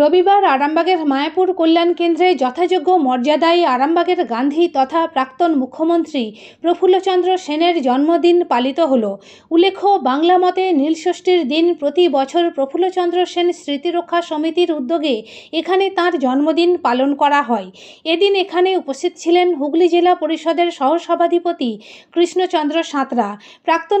রবিবার আরামবাগের মায়াপুর কল্যাণ কেন্দ্রে যথাযোগ্য মর্যাদায় আরামবাগের গান্ধী তথা প্রাক্তন মুখ্যমন্ত্রী প্রফুল্লচন্দ্র সেনের জন্মদিন পালিত হলো। উল্লেখ্য, বাংলা মতে নীলষষ্ঠীর দিন প্রতি বছর প্রফুল্লচন্দ্র সেন স্মৃতিরক্ষা সমিতির উদ্যোগে এখানে তার জন্মদিন পালন করা হয়। এদিন এখানে উপস্থিত ছিলেন হুগলি জেলা পরিষদের সহসভাধিপতি কৃষ্ণচন্দ্র সাঁতরা, প্রাক্তন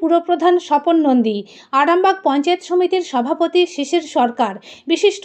পুরপ্রধান স্বপন নন্দী, আরামবাগ পঞ্চায়েত সমিতির সভাপতি শিশির সরকার, বিশিষ্ট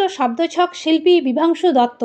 শব্দছক শিল্পী বিভাংশু দত্ত,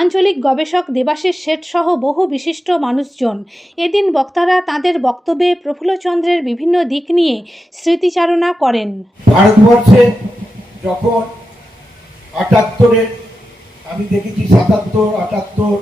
আঞ্চলিক গবেষক দেবাশিস শেঠ সহ বহু বিশিষ্ট মানুষজন। এদিন বক্তারা তাদের বক্তব্যে প্রফুল্লচন্দ্রের বিভিন্ন দিক নিয়ে স্মৃতিচারণা করেন। ভারতবর্ষে যখন আটাত্তরের, আমি দেখেছি সাতাত্তর, আটাত্তর,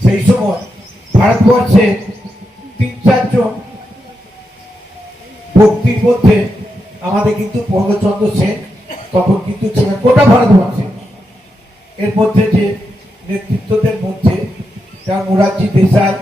সেই সময় ভারতবর্ষে তিন চারজন ভক্তির মধ্যে আমাদের কিন্তু পঙ্গচন্দ্র সেন তখন কিন্তু ছিলেন গোটা ভারতবর্ষে। এর মধ্যে যে নেতৃত্বদের মধ্যে যেমন মুরারজি দেশাই,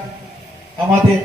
আমাদের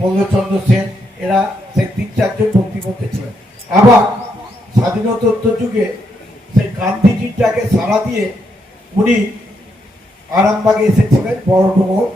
পঙ্গচন্দ্র সেন, এরা সেই তিন চারজন ভক্তির মধ্যে ছিলেন। আবার স্বাধীনতোত্তর যুগে সেই গান্ধীজিটাকে সারা দিয়ে উনি আরামবাগে এসেছিলেন বড় ডোমর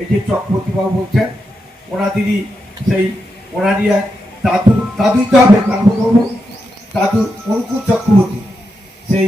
এই যে চক্রবর্তীবাবু বলছেন, ওনাদেরই সেই, ওনারই এক দাদু দাদুই তো হবে কালবাবু দাদু অঙ্কুর চক্রবর্তী, সেই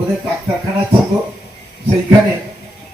ওদের ডাক্তারখানা ছিল। সেইখানে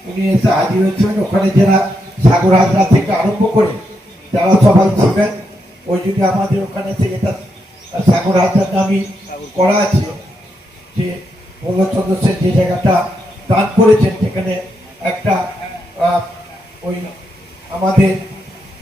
উনি এসে হাজির হয়েছিলেন। ওখানে যারা সাগর হাজরা থেকে আরম্ভ করে যারা সবাই ছিলেন, ওই যুগে আমাদের ওখানে থেকে এটা সাগর হাজার নামই করা আছে। যে পূর্ণচন্দ্র সেন যে জায়গাটা দান করেছেন, সেখানে একটা ওই আমাদের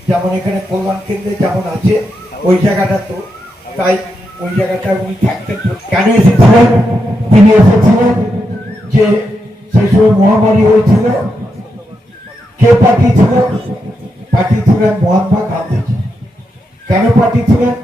যেমন এখানে কল্যাণ কেন্দ্রে যেমন আছে, ওই জায়গাটা তো তাই ওই জায়গাটা উনি থাকতেন। কেন এসেছিলেন? তিনি এসেছিলেন যে সেই সময় মহামারী হয়েছিল। কে পাঠিয়েছিল? পাঠিয়েছিলেন মহাত্মা গান্ধীজি। কেন পাঠিয়েছিলেন?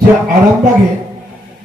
যে আরামবাগে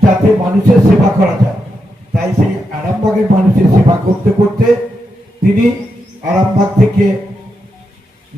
যাতে মানুষের সেবা করা যায়। তাই সেই আরামবাগের মানুষের সেবা করতে করতে তিনি আরামবাগ থেকে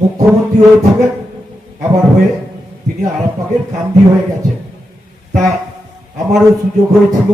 মুখ্যমন্ত্রী হয়েছিলেন। আবার হয়ে তিনি আরামবাগের কান্দি হয়ে গেছেন। তা আমারও সুযোগ হয়েছিল।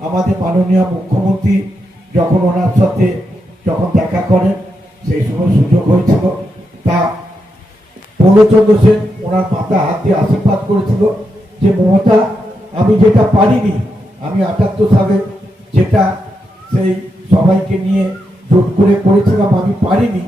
আমাদের মাননীয় মুখ্যমন্ত্রী যখন ওনার সাথে যখন দেখা করেন সেই সময় সুযোগ হয়েছিল। তা পূর্ণচন্দ্র সেন ওনার মাথা হাত দিয়ে আশীর্বাদ করেছিল যে, মমতা, আমি যেটা পারিনি, আমি আটাত্তর সালে যেটা সেই সবাইকে নিয়ে জোট করে করেছিলাম, আমি পারিনি।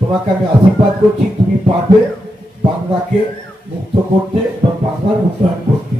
তোমাকে আমি আশীর্বাদ করছি, তুমি পারবে বাংলাকে মুক্ত করতে এবং বাংলার উন্নয়ন করতে।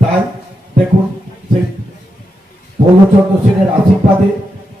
তাই দেখুন, সেই পূর্ণচন্দ্র সেনের আশীর্বাদে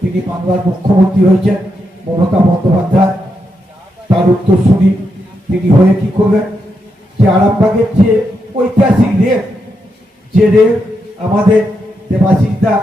তিনি বাংলার মুখ্যমন্ত্রী হয়েছেন, মমতা বন্দ্যোপাধ্যায়। তার উত্তরসূরি তিনি হয়ে কি করবেন যে আরামবাগের যে ঐতিহাসিক রেল, যে রেল আমাদের দেবাশিসদা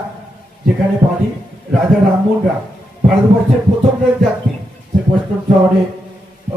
যেখানে বাড়ি, রাজা রামমোহন রায়, ভারতবর্ষের প্রথম রেল যাত্রী, সে পশ্চিম শহরে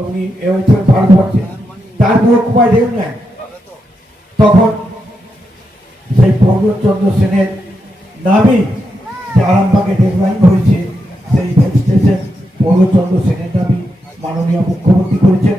উনি হয়েছেন ভারতবর্ষে। তার মহকুমায় রেল নেয়। তখন সেই পূর্ণচন্দ্র সেনের নামেই যে আরামবাগে রেল লাইন হয়েছে সেই রেল স্টেশন পূর্ণচন্দ্র সেনের নামই মাননীয় মুখ্যমন্ত্রী করেছেন।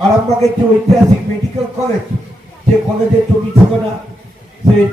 আরামবাগের যে ঐতিহাসিক মেডিকেল কলেজ যে কলেজের জমি ছিল না সেই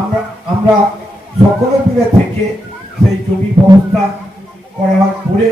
আমরা আমরা সকলের মিলে থেকে সেই জমি ব্যবস্থা করা হয় করে,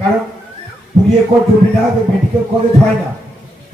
কারণ কুড়ি একর জমি না মেডিকেল কলেজ হয় না।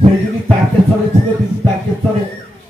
সেই জন্য তারকেশ্বরে ছিল, তিনি তারকেশ্বরে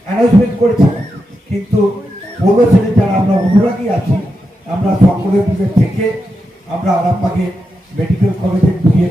অ্যানাউন্সমেন্ট করেছিলেন। কিন্তু শ্রেণির যারা আমরা অনুরাগী আছি, আমরা সকলের মিলে থেকে আমরা আরামবাগে মেডিকেল কলেজে বিয়ে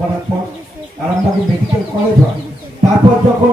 করার পর আরামবাগে মেডিকেল কলেজ হয়। তারপর যখন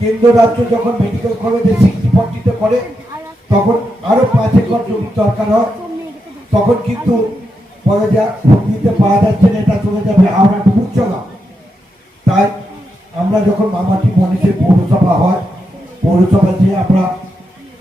কেন্দ্র রাজ্য যখন মেডিকেল কলেজে সিক্সটি ফর্টিতে করে, তখন আরও পাঁচ একর জমি দরকার হয়। তখন কিন্তু বলে যা পাওয়া যাচ্ছে না, এটা চলে যাবে হাওড়া ডুবুরচলা তাই আমরা যখন মামাটি মনীষের পৌরসভা হয় পৌরসভা যে আমরা,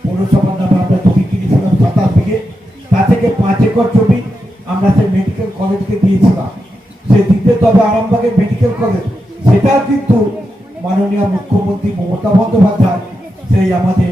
পৌরসভার নামে আমরা জমি কিনেছিলাম সাতাশ বিঘে, তা থেকে পাঁচ একর জমি আমরা সেই মেডিকেল কলেজকে দিয়েছিলাম। সে দিতে তবে আরামবাগের মেডিকেল কলেজ সেটা কিন্তু মাননীয় মুখ্যমন্ত্রী মমতা বন্দ্যোপাধ্যায়, সেই আমাদের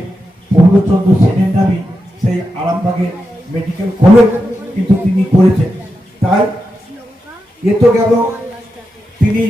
পূর্ণচন্দ্র সেনের নামে সেই আরামবাগের মেডিকেল কলেজ কিন্তু তিনি করেছেন। তাই এ তো গেল, তিনি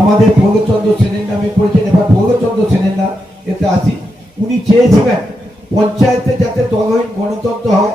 আমাদের ভোগচন্দ্র সেনের নামে করেছেন। এবার ভোগচন্দ্র সেনের নাম, এতে আসি। উনি চেয়েছিলেন, পঞ্চায়েতে যাতে দলহীন গণতন্ত্র হয়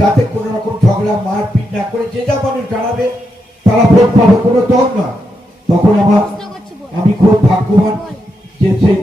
যাতে কোনো রকম ঝগড়া মারপিট না করে যে যা মানুষ জানাবে তারা ভোট পাবে কোনো দল না তখন আমার আমি খুব ভাগ্যবান যে সেই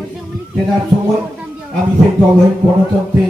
কেনার সময় আমি সেই দলহীন গণতন্ত্রে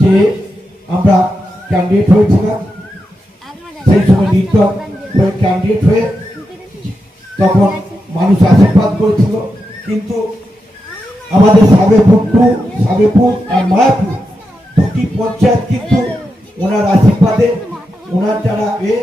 যে আমরা ক্যান্ডিডেট হয়েছিলাম সেই সময় নির্দল হয়ে ক্যান্ডিডেট হয়ে তখন মানুষ আশীর্বাদ করেছিল। কিন্তু আমাদের সাবেপুর টু সাবেপুর আর মায়াপুর দুটি পঞ্চায়েত কিন্তু ওনার আশীর্বাদে, ওনার যারা এ,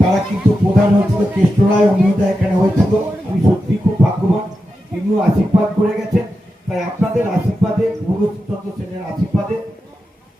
তারা কিন্তু প্রধান হয়েছিল কেষ্টরায় অমৃতা এখানে হয়েছিল। আমি সত্যি খুব ভাগ্যবান, তিনিও আশীর্বাদ করে গেছেন। তাই আপনাদের আশীর্বাদে, গুরুচন্দ্র সেনের আশীর্বাদে,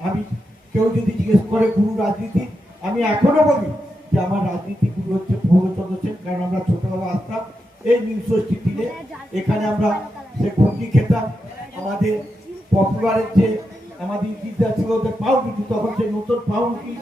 আমি কেউ যদি জিজ্ঞেস করে গুরু রাজনীতি, আমি এখনও বলি যে আমার রাজনীতি গুরু হচ্ছে ভগতচন্দ্র সেন, কারণ আমরা ছোটবেলা আসতাম এই নিউজটি দিনে এখানে আমরা সে ঘুগনি খেতাম, আমাদের পপুলারের যে, আমাদের ইতিহাস ছিল যে পাউরুটি তখন নতুন পাউরুটি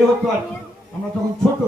এ হতো আর আমরা তখন ছোট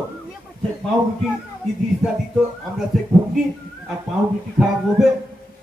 সেই পাউরুটি ইতিহাসটা দিত, আমরা সেই ঘুগনি আর পাউরুটি খাওয়া হবে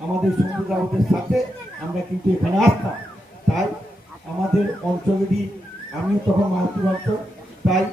আমাদের সমুদ্রের সাথে আমরা কিন্তু এখানে আসতাম। তাই আমাদের অঞ্চলেরই, আমিও তখন মায়াপুর তাই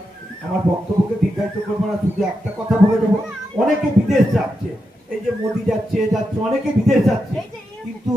আমার বক্তব্যকে দীর্ঘায়িত করব না, শুধু একটা কথা বলে দেবো। অনেকে বিদেশ যাচ্ছে, এই যে মোদি যাচ্ছে যাচ্ছে, অনেকে বিদেশ যাচ্ছে, কিন্তু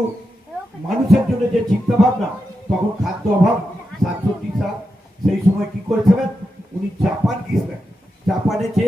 মানুষের জন্য যে চিন্তা ভাবনা তখন খাদ্য অভাব সাতষট্টি সাল সেই সময় কি করেছিলেন? উনি জাপান গিয়েছিলেন। জাপানে যে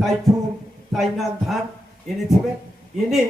তাই চুন, তাই না ধান এনেছিলেন। এনে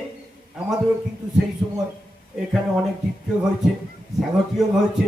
আমাদেরও কিন্তু সেই সময় এখানে অনেক দ্বিতীয় হয়েছে, স্বাগতীয় হয়েছে।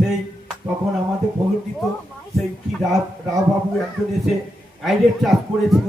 সেই তখন আমাদের দিত সেই কি রাও রাওবাবু একজন এসে আইডের চাষ করেছিল।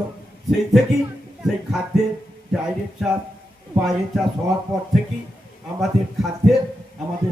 সেই থেকেই সেই খাদ্যের যে আইডের চাষ বা এ চাষ হওয়ার পর থেকেই আমাদের খাদ্যের আমাদের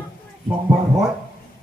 সম্ভার হয়।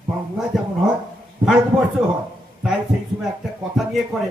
বাংলা যেমন হয় ভারতবর্ষ হয়। তাই সেই সময় একটা কথা নিয়ে করে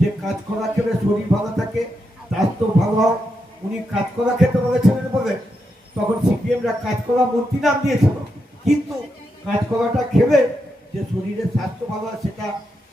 যে কাজ করা খেলে শরীর ভালো থাকে, স্বাস্থ্য ভালো হয়। উনি কাজ করা খেতে বলেছিলেন বলে তখন সিপিএমরা কাজ করা মন্ত্রী নাম দিয়েছিল। কিন্তু কাজ করাটা খেলে যে শরীরের স্বাস্থ্য ভালো হয় সেটা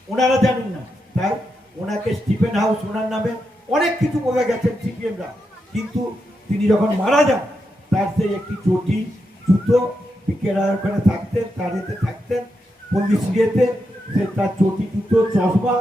ওনারা জানেন না। তাই ওনাকে স্টিফেন হাউস ওনার নামে অনেক কিছু বলে গেছেন সিপিএমরা। কিন্তু তিনি যখন মারা যান, তার সেই একটি চটি, জুতো, বিকেল ওখানে থাকতেন, তার থাকতেন। পল্লী সিরিয়াতে সে তার চটি জুতো চশমা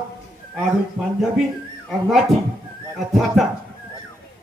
আর ওই পাঞ্জাবি আর লাঠি আর ছাতা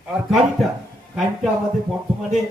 আর গাড়িটা। গাড়িটা আমাদের বর্তমানে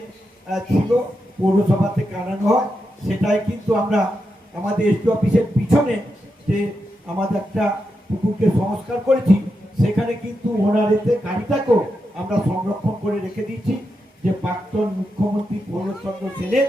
ছিল, পৌরসভা থেকে আনানো হয়। সেটাই কিন্তু আমরা আমাদের এসপি অফিসের পিছনে যে আমাদের একটা পুকুরকে সংস্কার করেছি, সেখানে কিন্তু ওনার এতে গাড়িটাকেও আমরা সংরক্ষণ করে রেখে দিয়েছি। যে প্রাক্তন মুখ্যমন্ত্রী পৌরচন্দ্র সেনের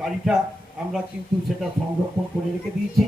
গাড়িটা আমরা কিন্তু সেটা সংরক্ষণ করে রেখে দিয়েছি।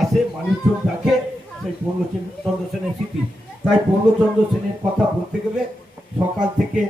আসে মানুষজন দেখে সেই পূর্ণচন্দ্র সেনের স্মৃতি। তাই পূর্ণচন্দ্র সেনের কথা বলতে গেলে সকাল থেকে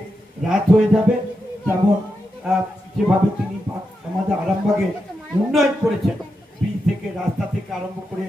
রাত হয়ে যাবে। যেমন যেভাবে তিনি আমাদের আরামবাগে উন্নয়ন করেছেন। ব্রিজ থেকে, রাস্তা থেকে আরম্ভ করে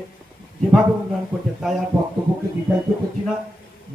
যেভাবে উন্নয়ন করেছেন, তাই আর বক্তব্যকে দীর্ঘায়িত করছি না।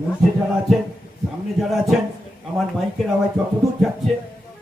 মঞ্চে যারা আছেন, সামনে যারা আছেন, আমার মাইকের আওয়াজ যতদূর যাচ্ছে,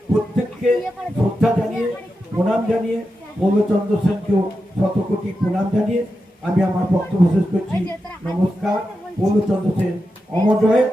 প্রত্যেককে শ্রদ্ধা জানিয়ে, প্রণাম জানিয়ে পৌলচন্দ্র সেনকেও শত কোটি প্রণাম জানিয়ে আমি আমার বক্তব্য শেষ করছি। নমস্কার পৌলচন্দ্র সেন অমর রয়ে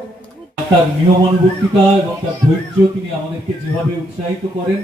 তার নিয়মানুবর্তিতা এবং তার ধৈর্য তিনি আমাদেরকে যেভাবে উৎসাহিত করেন,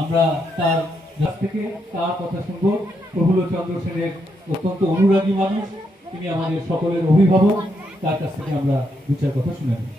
আমরা তার কাছ থেকে তার কথা শুনব। প্রফুল্ল চন্দ্র সেনের অত্যন্ত অনুরাগী মানুষ, তিনি আমাদের সকলের অভিভাবক, তার কাছ থেকে আমরা দু কথা শুনে নেব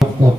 নমস্কার।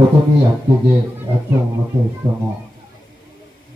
প্রথমেই আজকে যে একশো উনত্রিশতম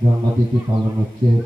জন্মতিথি পালন হচ্ছে,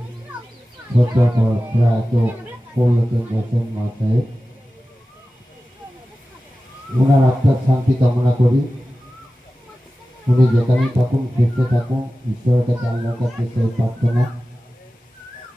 শ্রদ্ধা প্রয়াত পৌলচন্দ্র ওনার আত্মার শান্তি কামনা করি। উনি যেখানেই থাকুন, সুস্থ থাকুন, ঈশ্বরের কাছে আল্লাহর কাছে সেই প্রার্থনা।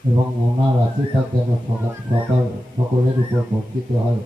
এবং ওনার আশীর্বাদ যেন সকা- সকলের উপর বর্ষিত হয়।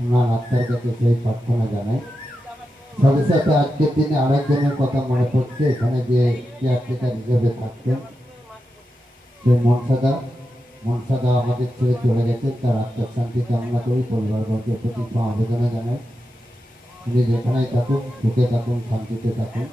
ওনার আত্মার কাছে সেই প্রার্থনা জানাই। সাথে সাথে আজকের দিনে আরেকজনের কথা মনে পড়ছে, এখানে যে কেয়ারটেকার হিসেবে থাকতেন, সেই মনসাদা। মনসাদা আমাদের ছেড়ে চলে গেছে, তার আত্মার শান্তি কামনা করি, পরিবারবর্গের প্রতি সমবেদনা জানাই। উনি যেখানেই থাকুন, সুখে থাকুন, শান্তিতে থাকুন।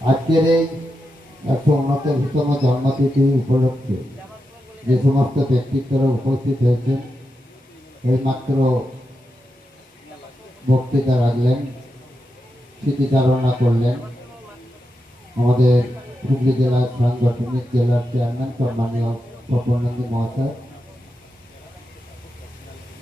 আজকের এই একশো উনত্রিশতম জন্মতিথি উপলক্ষে যে সমস্ত ব্যক্তিত্বরা উপস্থিত হয়েছেন এইমাত্র বক্তৃতা রাখলেন, স্মৃতিচারণা করলেন। আমাদের হুগলি জেলার সাংগঠনিক জেলার চেয়ারম্যান সম্মানীয় স্বপনন্দী মহাশয়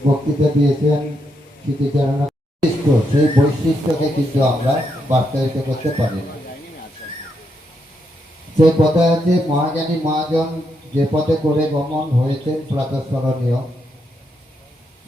বক্তৃতা দিয়েছেন, স্মৃতিচারণা সেই বৈশিষ্ট্যকে কিন্তু আমরা বাস্তবায়িত করতে পারি না। সেই পথে আছে, মহাজ্ঞানী মহাজন যে পথে করে গমন হয়েছেন, প্রাতঃস্মরণীয়।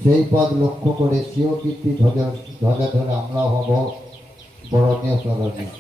সেই পদ লক্ষ্য করে স্বীয় কীর্তি ধ্বজা ধ্বজা ধরে আমরা হব বরণীয় স্মরণীয়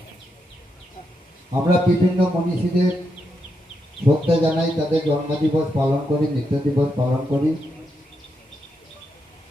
আমরা বিভিন্ন মনীষীদের শ্রদ্ধা জানাই, তাদের জন্মদিবস পালন করি মৃত্যু দিবস পালন করি।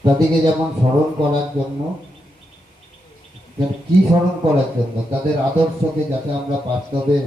তাদেরকে যেমন স্মরণ করার জন্য কি স্মরণ করার জন্য? তাদের আদর্শকে যাতে আমরা বাস্তবে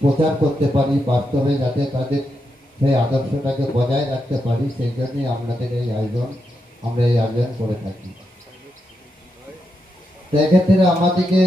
প্রচার করতে পারি, বাস্তবে যাতে তাদের সেই আদর্শটাকে বজায় রাখতে পারি, সেই জন্যই আমাদের এই আয়োজন, আমরা এই আয়োজন করে থাকি। তো এক্ষেত্রে আমাদেরকে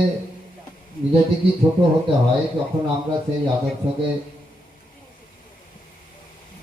নিজে থেকেই ছোট হতে হয়, যখন আমরা সেই আদর্শকে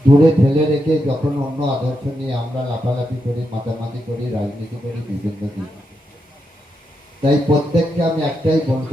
দূরে ঠেলে রেখে যখন অন্য আদর্শ নিয়ে আমরা লাফালাফি করি, মাতামাতি করি, রাজনীতি করি, বিভিন্ন দিক। তাই প্রত্যেককে আমি একটাই বলব,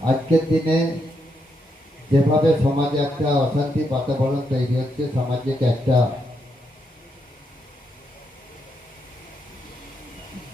আজকের দিনে যেভাবে সমাজে একটা অশান্তি বাতাবরণ তৈরি হচ্ছে সামাজিক একটা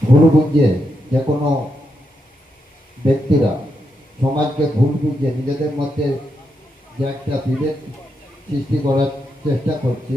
ভুল বুঝিয়ে যে কোনো ব্যক্তিরা সমাজকে ভুল বুঝিয়ে নিজেদের মধ্যে যে একটা বিভেদ সৃষ্টি করার চেষ্টা করছে,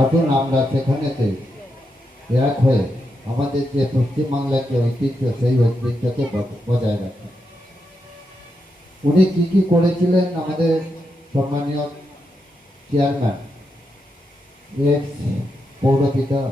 আসুন আমরা সেখানেতে এক হয়ে আমাদের যে পশ্চিমবাংলার যে ঐতিহ্য, সেই ঐতিহ্যকে বজায় রাখি। উনি কি কি করেছিলেন আমাদের সম্মানীয় চেয়ারম্যান? এক্স পৌরপিতা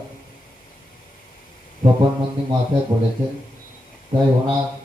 স্বপন নন্দী মহাশয় বলেছেন, তাই ওনার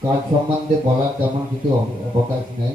কাজ সম্বন্ধে বলার তেমন কিছু অব- অবকাশ নেই।